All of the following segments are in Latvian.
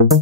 Krāks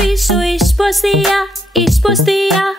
visu izpostīja, izpostīja.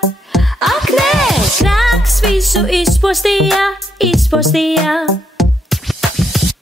Ak, nē, krāks visu izpostīja, izpostīja.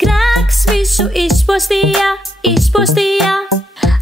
Krāks visu izpostīja, izpostīja.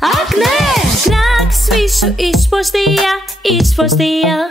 Ak, nē, krāks visu izpostīja, izpostīja.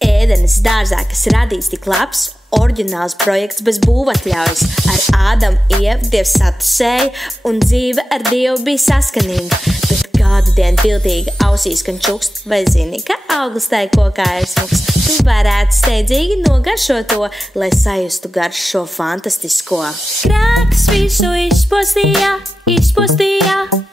Ēdenes dārzā, kas radīts tik labs, oriģināls projekts bez būvatļaujas. Ar Ādamu ievu Dievs satusēja un dzīve ar Dievu bija saskanīga. Bet kādu dienu bildīgi ausīs kan čukst, vai zini, ka auglis tai kokā ir smuks. Tu varētu steidzīgi nogaršot to, lai sajustu garšu šo fantastisko. Krāks visu izpostīja, izpostīja.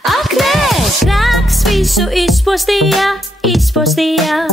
Ak, nē, krāks visu izpostīja, izpostīja.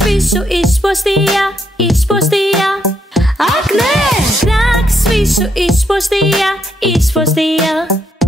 Krāks visu izpostīja, izpostīja. Ak, nē, krāks visu izpostīja, izpostīja. Tik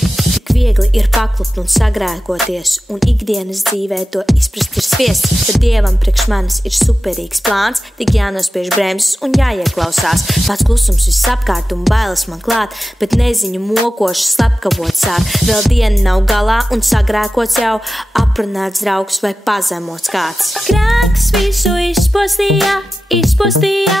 viegli ir paklupt un sagrēkoties, un ikdienas dzīvē to izprast ir sviests. Bet dievam priekš manis ir superīgs plāns, tik jānospiež bremzes un jāieklausās. Pats klusums viss apkārt un bailes man klāt, bet neziņu mokoši slepkavot sāk. Vēl diena nav galā un sagrēkots jau aprunāts draugs vai pazemots kāds. Krāks visu izpostīja, izpostīja.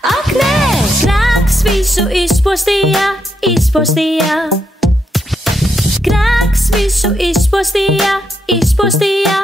Ak, nē, krāks visu izpostīja, izpostīja. Krāks visu izpostīja, izpostīja.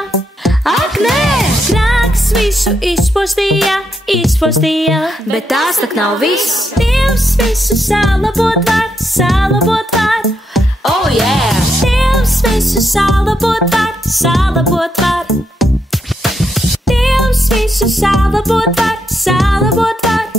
Ak, nē, krāks visu izpostīja, izpostīja. Bet tās tak nav viss. Dievs visu salabot var, salabot var. Oh, yeah! Dievs visu salabot var, salabot var. Dievs visu salabot var, salabot var.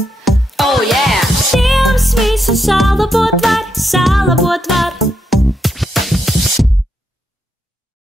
Oh, yeah! Dievs visu salabot var, salabot var.